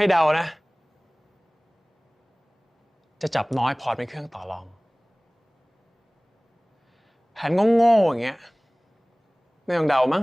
ให้เดานะ จะจับน้อยพอร์ตเป็นเครื่องต่อรอง แผนโง่ๆอย่างเงี้ยไม่ต้องเดามั้ง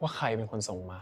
ว่าใครเป็นคนส่งมา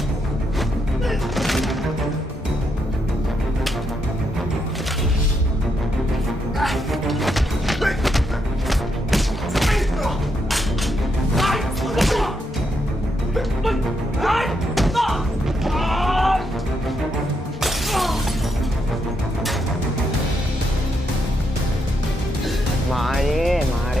มาดิ มาดิ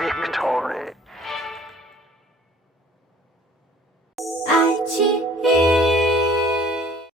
Victory.